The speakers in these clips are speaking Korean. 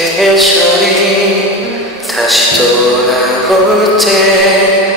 계절이 다시 돌아올 때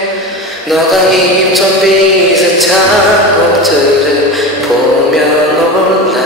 너가 입던 비슷한 옷들을 보면 올라.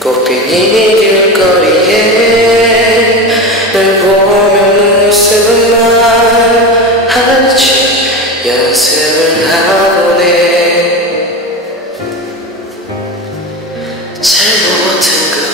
꽃핀 이 길거리에 널 보면 무슨 말 할지 연습을 하고네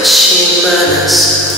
것이 많았어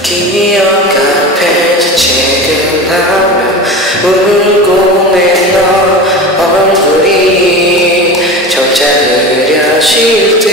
기억 앞에 책을 하며 울고 내너 얼굴이 점차 흐려질 때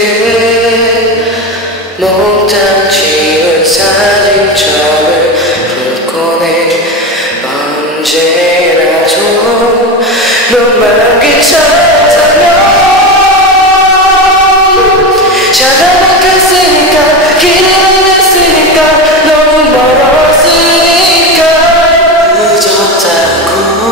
몽땅 지운 사진첩을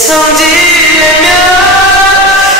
성질내면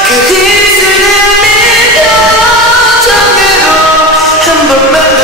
그 희생을 믿어 정으로 한 번만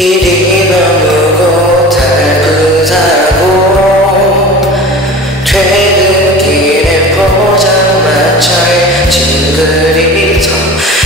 일이 너무 고달프다고 퇴근길에 포장마차에 찡그리던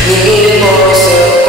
네 모습과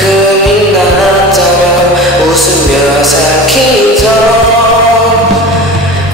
그니 났다며 웃으며 삼키던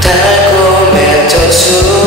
달콤했던 술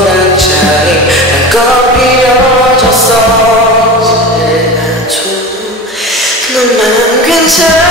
한 잔이 한껏 비어졌어. 너만 괜찮다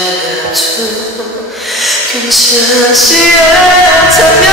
언제라도 괜찮지 않다면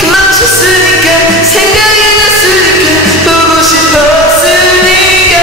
멈췄으니까 생각이 났으니까 보고 싶었으니까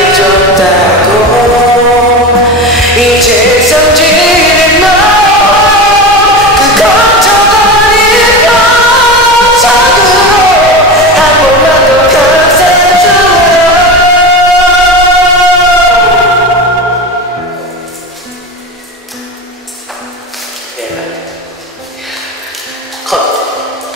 잊었다고. 이제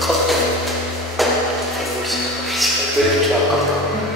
컷, 노래 좀 아깝다.